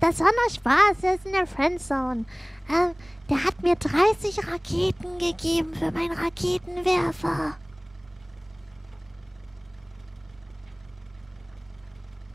Das war nur Spaß, der ist in der Friendzone. Ähm, der hat mir 30 Raketen gegeben für meinen Raketenwerfer.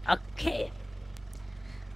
Okay.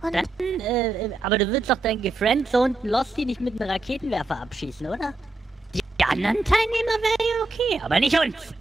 Und Dann, äh, aber du willst doch deinen gefriendzonten Losty nicht mit einem Raketenwerfer abschießen, oder? Die anderen Teilnehmer wären ja okay, aber nicht uns.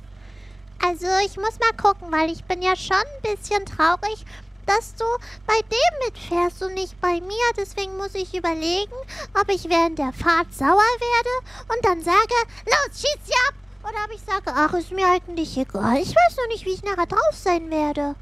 Also ich muss mal gucken, weil ich bin ja schon ein bisschen traurig, dass du bei dem mitfährst und nicht bei mir. Deswegen muss ich überlegen, ob ich während der Fahrt sauer werde und dann sage, los, schieß sie ab. Oder ob ich sage, ach, ist mir eigentlich egal. Ich weiß noch nicht, wie ich nachher drauf sein werde.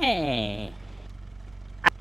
Okay.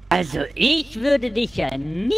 Also ich würde dich ja nie,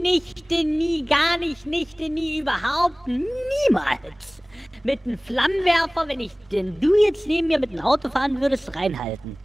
nicht, nie, gar nicht, nicht, nie, überhaupt, niemals mit einem Flammenwerfer, wenn ich denn du jetzt neben mir mit dem Auto fahren würdest, reinhalten.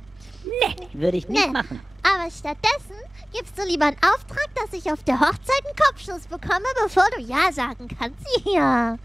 Nee, würde ich nicht Nee. machen. Aber stattdessen gibst du lieber einen Auftrag, dass ich auf der Hochzeit einen Kopfschuss bekomme, bevor du Ja sagen kannst. Ja.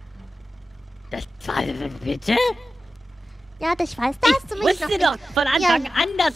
Das war bitte? Ja, ich weiß, da hast du Ich mich noch wusste nicht- doch von Anfang Ja. an, dass...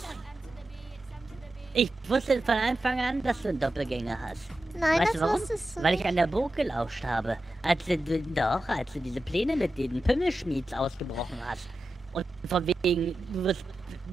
Ich wusste von Anfang an, dass du einen Doppelgänger hast. Nein, weißt das du warum? wusstest du Weil ich an der Burg gelauscht habe. Als du, doch, als du diese Pläne mit den Pimmelschmieds ausgebrochen hast. Und von wegen, du wirst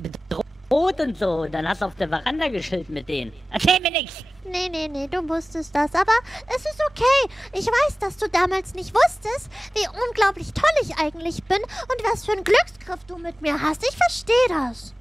bedroht und so. Dann hast du auf der Veranda geschillt mit denen. Erzähl mir nichts! Nee, nee, nee, du wusstest das. Aber es ist okay. Ich weiß, dass du damals nicht wusstest, wie unglaublich toll ich eigentlich bin und was für einen Glücksgriff du mit mir hast. Ich verstehe das.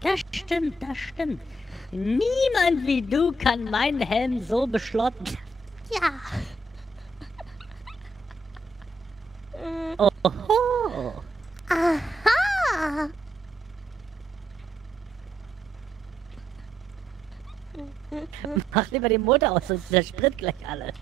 Das stimmt, das stimmt. Niemand wie du kann meinen Helm so beschlotten. Ja. Oho! Aha. Mach lieber den Motor aus, sonst ist der Sprit gleich alle.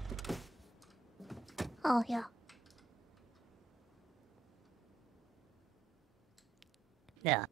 Oh ja. Ja.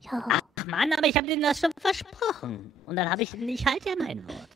Ja. Ach Mann, aber ich habe denen das schon versprochen. Und dann habe ich, ich halte ja mein Wort.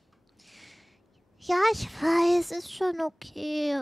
Ja, ich weiß, ist schon okay.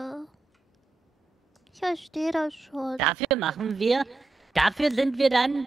Ich verstehe das schon. Dafür machen wir, dafür sind wir dann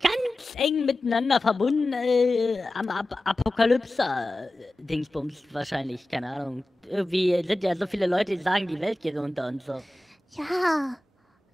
ganz eng miteinander verbunden äh, am Ap Apokalypse-Dingsbums wahrscheinlich, keine Ahnung. Irgendwie sind ja so viele Leute, die sagen, die Welt geht unter und so. Ja.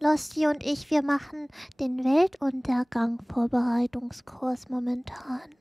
Losty und ich, wir machen den Weltuntergang-Vorbereitungskurs momentan.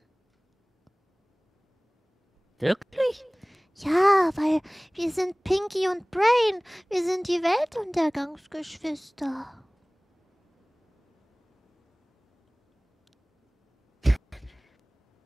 Wirklich? Ja, weil wir sind Pinky und Brain. Wir sind die Weltuntergangsgeschwister.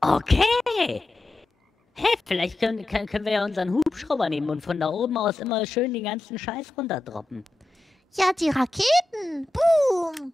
Okay. Hey, vielleicht können, können, können wir ja unseren Hubschrauber nehmen und von da oben aus immer schön den ganzen Scheiß runterdroppen. Ja, die Raketen. Boom.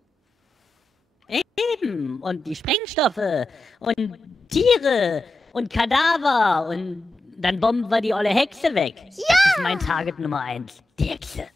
Eben. Und die Sprengstoffe. Und Tiere. Und Kadaver. Und dann bomben wir die olle Hexe weg. Ja! Das ist mein Target Nummer eins. Die Hexe.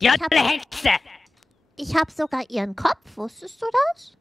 Die hab- olle Hexe. Ich habe sogar ihren Kopf. Wusstest du das?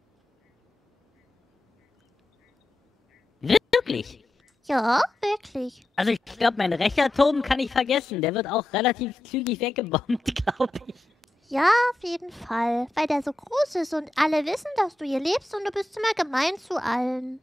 Wirklich. Ja, wirklich. Also ich glaube, mein Recherturm kann ich vergessen. Der wird auch relativ zügig weggebombt, glaube ich. Ja, auf jeden Fall. Weil der so groß ist und alle wissen, dass du hier lebst und du bist immer gemein zu allen.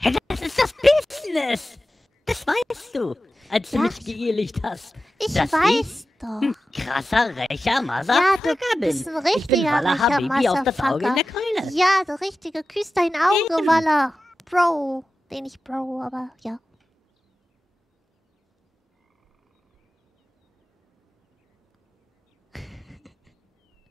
Hey, das ist das Business! Das weißt du, als du Ja. mich geehelicht hast. Ich weiß doch. ein krasser, reicher Ja, Motherfucker du bin. bist ein ich bin richtiger Walla reicher Habibi auf das Auge in der. Keule. Ja, der richtige. Küss dein Auge, Eben. Walla. Bro. Nee, nicht Bro, aber ja.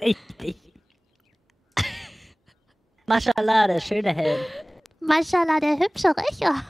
Richtig. Mashallah, der schöne Helm. Mashallah, der hübsche Rächer.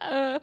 Äh.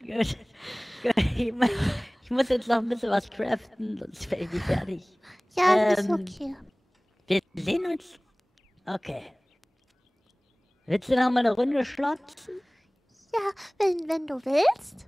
Gut. Gut, Ich, mu- ich muss jetzt noch ein bisschen was craften, sonst werde ich nicht fertig. Ja, ist Ähm. okay. Wir sehen uns. Okay. Willst du noch mal eine Runde schlotzen? Ja, wenn, wenn du willst.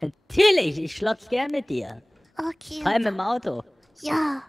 Natürlich, ich schlotz gern mit dir. Okay. Vor allem im Auto. Ja.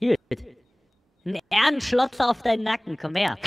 Gut. Ein Ehrenschlotzer auf deinen Nacken, komm her.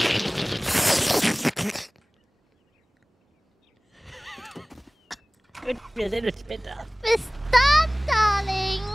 Gut, wir sehen uns später. Bis dann, Darling.